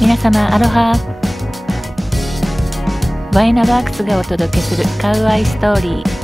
皆様アロハ。ワイナワークスがお届けするカウアイストーリー。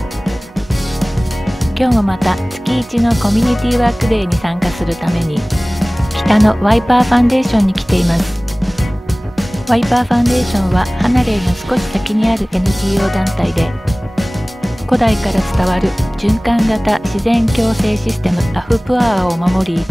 今日もまた月一のコミュニティワークデーに参加するために北のワイパーファンデーションに来ています。ワイパーファンデーションは離れの少し先にある NGO 団体で古代から伝わる循環型自然共生システムアフプアーを守り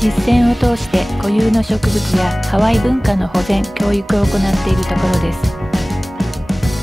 実践を通して固有の植物やハワイ文化の保全教育を行っているところです。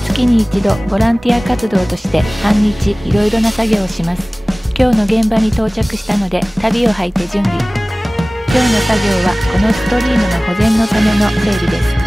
月に一度ボランティア活動として半日いろいろな作業をします。今日の現場に到着したので旅を履いて準備。今日の作業はこのストリームの保全のための整備です。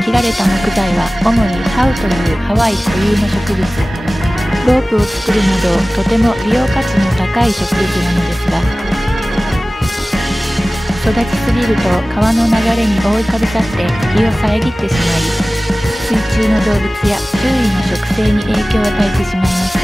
切られた木材は主にハウというハワイ固有の植物ロープを作るなどとても利用価値の高い植物なのですが育ちすぎると川の流れに覆いかぶさって日を遮ってしまい水中の動物や周囲の植生に影響を与えてしまいます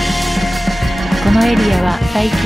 このエリアは最近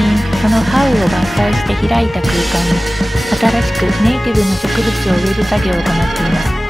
そのハウを伐採して開いた空間に新しくネイティブの植物を植える作業を行っています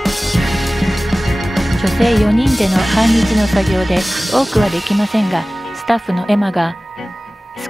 女性4人での半日の作業で多くはできませんがスタッフのエマが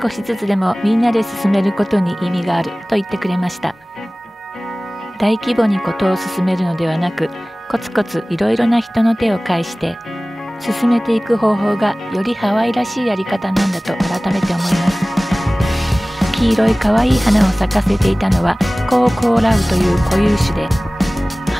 少しずつでもみんなで進めることに意味があると言ってくれました。大規模に事を進めるのではなくコツコツいろいろな人の手を介して進めていく方法がよりハワイらしいやり方なんだと改めて思います。黄色い可愛い花を咲かせていたのはコーコーラウという固有種で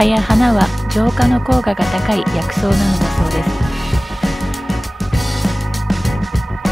葉や花は浄化の効果が高い薬草なのだそうです。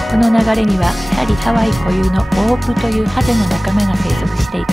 この流れにはやはりハワイ固有のオープというハゼの仲間が生息していて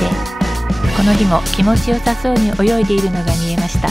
この日も気持ちよさそうに泳いでいるのが見えました。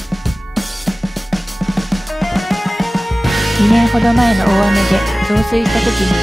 2年ほど前の大雨で増水した時に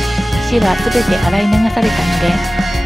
市は全て洗い流されたので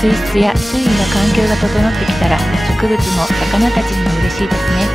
水質や周囲の環境が整ってきたら植物も魚たちにも嬉しいですね。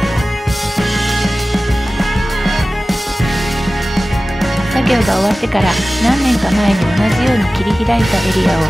作業が終わってから何年か前に同じように切り開いたエリアを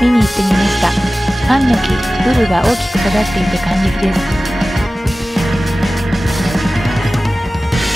見に行ってみました。パンの木ブルが大きく育っていて感激です。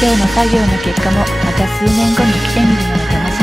今日の作業の結果もまた数年後に来てみるのが楽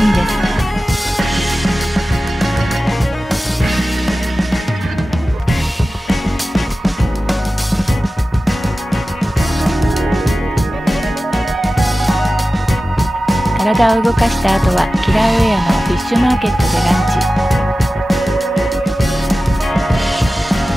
体を動かした後はキラーウェアのフィッシュマーケットでランチ。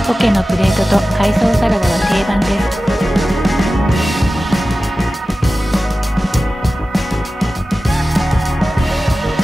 ポケのプレートと海藻サラダは定番です。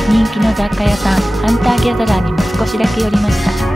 人気の雑貨屋さんハンターギャザラーにも少しだけ寄りました。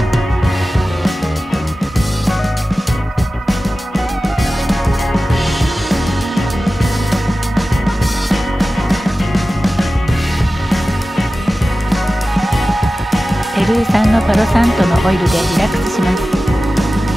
ペルー産のパロサントのオイルでリラックスします。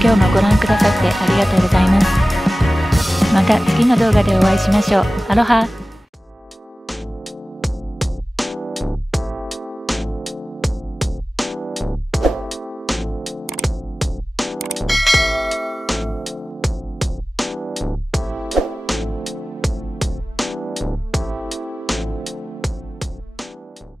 今日もご覧くださってありがとうございます。また次の動画でお会いしましょう。アロハ。